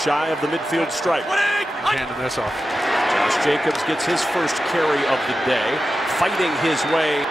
shy of the midfield stripe. Handing this off. Josh Jacobs gets his first carry of the day, fighting his way.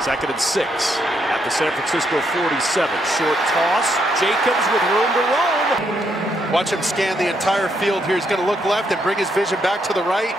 Second and six at the San Francisco 47. Short toss. Jacobs with room to roam. Watch him scan the entire field here. He's going to look left and bring his vision back to the right.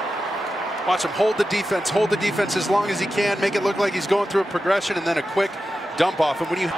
Watch him hold the defense, hold the defense as long as he can, make it look like he's going through a progression, and then a quick dump off. And when you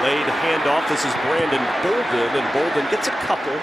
Delayed handoff. This is Brandon Bolden, and Bolden gets a couple.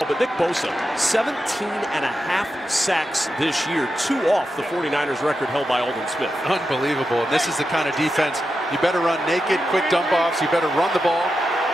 But Nick Bosa, 17 and a half sacks this year, two off the 49ers record held by Aldon Smith. unbelievable. And this is the kind of defense you better run naked, quick dump offs. You better run the ball,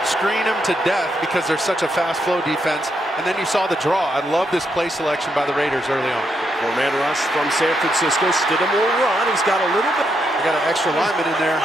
screen them to death because they're such a fast flow defense. And then you saw the draw. I love this play selection by the Raiders early on. Four-man rush from San Francisco. Stidham will run. He's got a little bit. They got an extra lineman in there.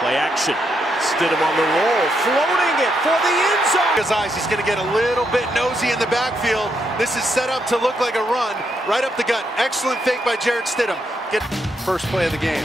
Play action. Stidham on the roll, floating it for the end zone. His eyes, he's going to get a little bit nosy in the backfield. This is set up to look like a run right up the gut. Excellent fake by Jarrett Stidham. Get first play of the game.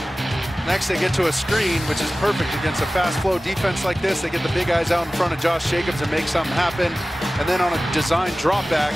Next, they get to a screen, which is perfect against a fast flow defense like this. They get the big guys out in front of Josh Jacobs and make something happen. And then on a design drop back,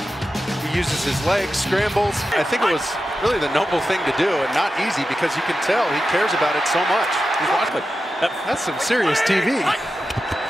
he uses his legs, scrambles. I think it was really the noble thing to do and not easy because you can tell he cares about it so much. He's watching. That's some serious TV.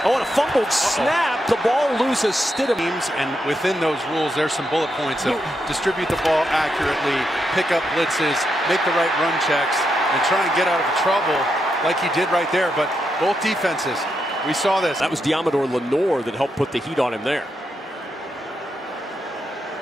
Oh, and a fumbled snap. The ball loses Stidham. Teams, and within those rules, there's some bullet points of distribute the ball accurately, pick up blitzes, make the right run checks, and try and get out of trouble like he did right there. But both defenses, we saw this. That was Deommodore Lenoir that helped put the heat on him there.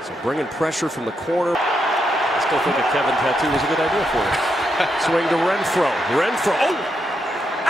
So bringing pressure from the corner. I still think a Kevin tattoo was a good idea for you. Swing to Renfrow. Renfrow. Oh!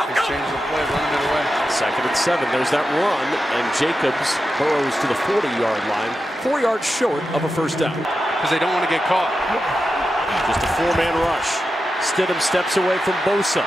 He's changed the play, running it away. Second and seven. There's that run, and Jacobs burrows to the 40-yard line, four yards short of a first down. Because they don't want to get caught. Just a four-man rush. Stidham steps away from Bosa.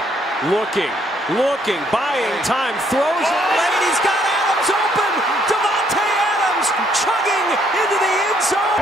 Looking, looking, buying time, throws it late. He's got Adams open. Davante Adams chugging into the end zone.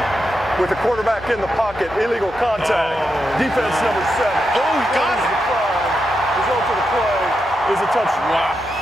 with the quarterback in the pocket. Illegal contact. Oh. Defense number seven. Oh, he got it. the flag. Result of the play is a touchdown.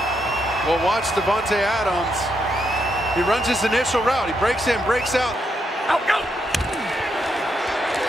Well, watch Davante Adams. He runs his initial route. He breaks in, breaks out.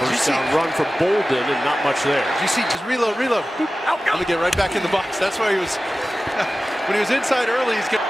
First down run for Bolden, and not much there. You see, just reload, reload. I'm gonna get right back in the box. That's why he was. when he was inside early, he's getting.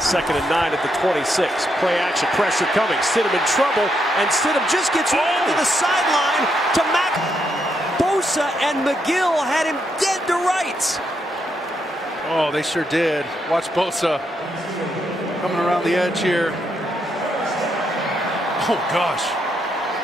Second and nine at the 26. Play action, pressure coming. Stidham in trouble, and Stidham just gets right to the sideline to Mac. Bosa and McGill had him dead to rights. Oh, they sure did. Watch Bosa coming around the edge here. Oh gosh,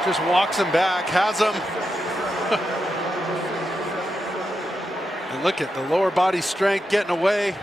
just walks him back, has him. and look at the lower body strength getting away.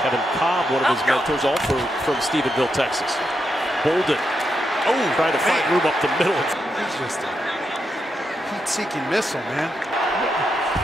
Kevin Cobb, one of his mentors, also from Stephenville, Texas. Bolden. Oh, trying to find room up the middle. He's just a heat-seeking missile, man.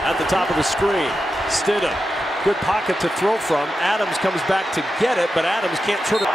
At the top of the screen, Stidham. Good pocket to throw from. Adams comes back to get it, but Adams can't turn it.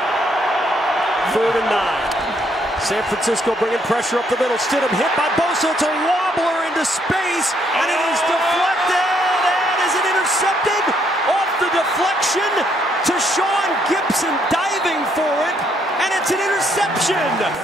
Third and nine. San Francisco bringing pressure up the middle. Stidham hit by Bosa. It's a wobbler into space, and it is deflected. And is it intercepted? Off the deflection to Sean Gipson diving for it, and it's an interception. I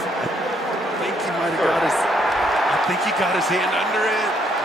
think he might have got his. I think he got his hand under it.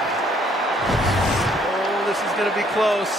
This is going to be close.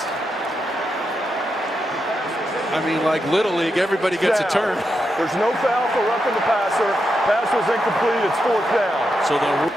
I mean, like Little League, everybody gets a turn. There's no foul for roughing the passer. Pass was incomplete. It's fourth down. So the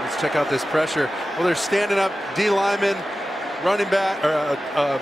Let's check out this pressure. Well, they're standing up. D lineman, running back, or uh, um,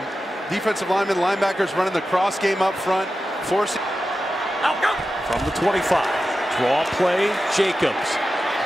defensive lineman, linebackers running the cross game up front, forcing. from the 25. Draw play, Jacobs.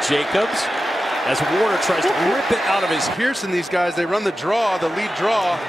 Jacobs, as Warner tries to rip it out of his Pearson, these guys, they run the draw, the lead draw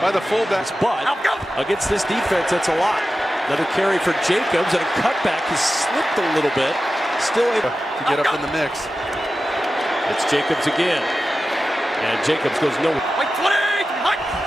by the fullbacks. butt. Against this defense, that's a lot. Another carry for Jacobs, and a cutback has slipped a little bit. Still able to get up in the mix. It's Jacobs again. And Jacobs goes no.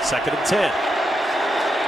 Second and 10.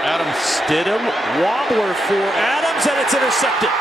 Adams Stidham, wobbler for Adams, and it's intercepted.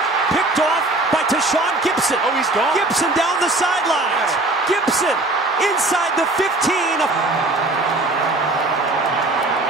Off by Tashaun Gipson. Oh, he's gone. Gipson down the sidelines. Gipson inside the 15.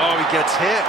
Oh, he gets hit.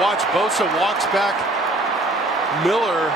Watch Bosa walks back Miller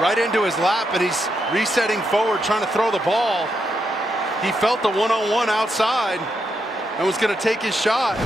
right into his lap, and he's resetting forward, trying to throw the ball. He felt the one-on-one outside and was going to take his shot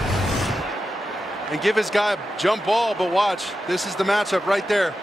and give his guy a jump ball. But watch, this is the matchup right there.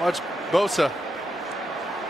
Watch Bosa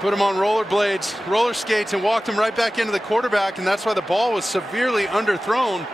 put him on rollerblades, roller skates, and walked him right back into the quarterback, and that's why the ball was severely underthrown.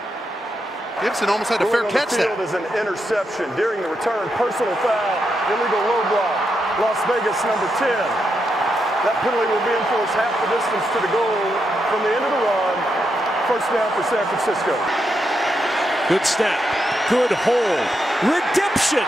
Gipson almost had a fair catch Field there. is an interception during the return. Personal foul, illegal low block. Las Vegas number 10. That penalty will be enforced half the distance to the goal from the end of the run. First down for San Francisco. Good snap. Good hold. Redemption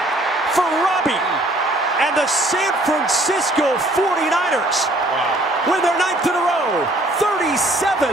for Robbie. And the San Francisco 49ers wow. win their ninth in a row. 37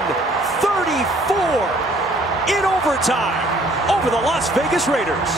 34 in overtime over the Las Vegas Raiders.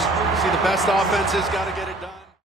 See, the best offenses got to get it done.